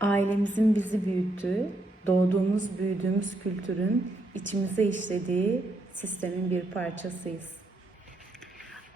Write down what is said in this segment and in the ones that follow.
Ailemizin bizi büyüttüğü, doğduğumuz, büyüdüğümüz kültürün içimize işlediği sistemin bir parçasıyız.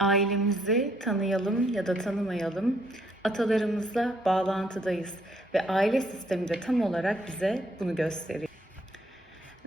Ailemizi tanıyalım ya da tanımayalım, atalarımızla bağlantıdayız ve aile sistemi de tam olarak bize bunu gösteriyor.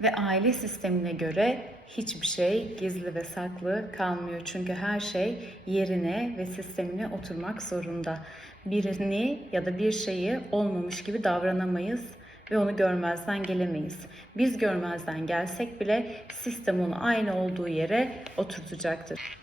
Ve aile sistemine göre hiçbir şey gizli ve saklı kalmıyor. Çünkü her şey yerine ve sistemine oturmak zorunda. Birini ya da bir şeyi olmamış gibi davranamayız ve onu görmezden gelemeyiz. Biz görmezden gelsek bile sistem onu aynı olduğu yere oturtacaktır.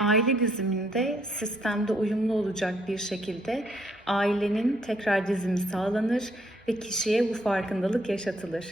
Aile diziminde sistemde uyumlu olacak bir şekilde ailenin tekrar dizimi sağlanır ve kişiye bu farkındalık yaşatılır.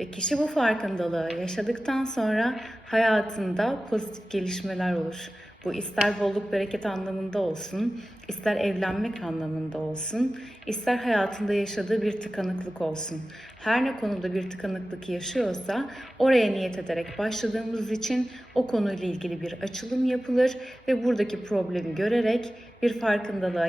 Ve kişi bu farkındalığı yaşadıktan sonra hayatında pozitif gelişmeler olur. Bu ister bolluk bereket anlamında olsun, ister evlenmek anlamında olsun, ister hayatında yaşadığı bir tıkanıklık olsun. Her ne konuda bir tıkanıklık yaşıyorsa oraya niyet ederek başladığımız için o konuyla ilgili bir açılım yapılır ve buradaki problemi görerek bir farkındalığa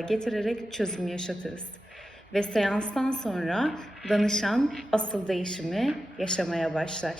getirerek çözüm yaşatırız. Ve seanstan sonra danışan asıl değişimi yaşamaya başlar.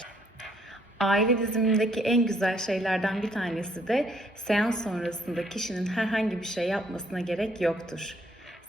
Aile dizimindeki en güzel şeylerden bir tanesi de seans sonrasında kişinin herhangi bir şey yapmasına gerek yoktur.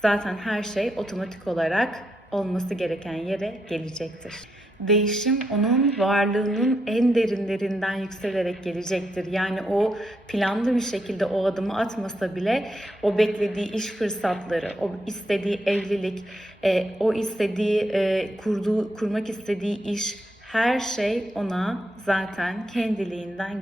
Zaten her şey otomatik olarak olması gereken yere gelecektir. Değişim onun varlığının en derinlerinden yükselerek gelecektir. Yani o planlı bir şekilde o adımı atmasa bile o beklediği iş fırsatları, o istediği evlilik, e, o istediği e, kurduğu kurmak istediği iş her şey ona zaten kendiliğinden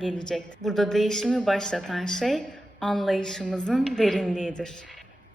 gelecektir. Burada değişimi başlatan şey anlayışımızın derinliğidir.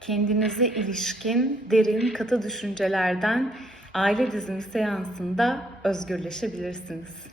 Kendinize ilişkin derin katı düşüncelerden aile dizimi seansında özgürleşebilirsiniz.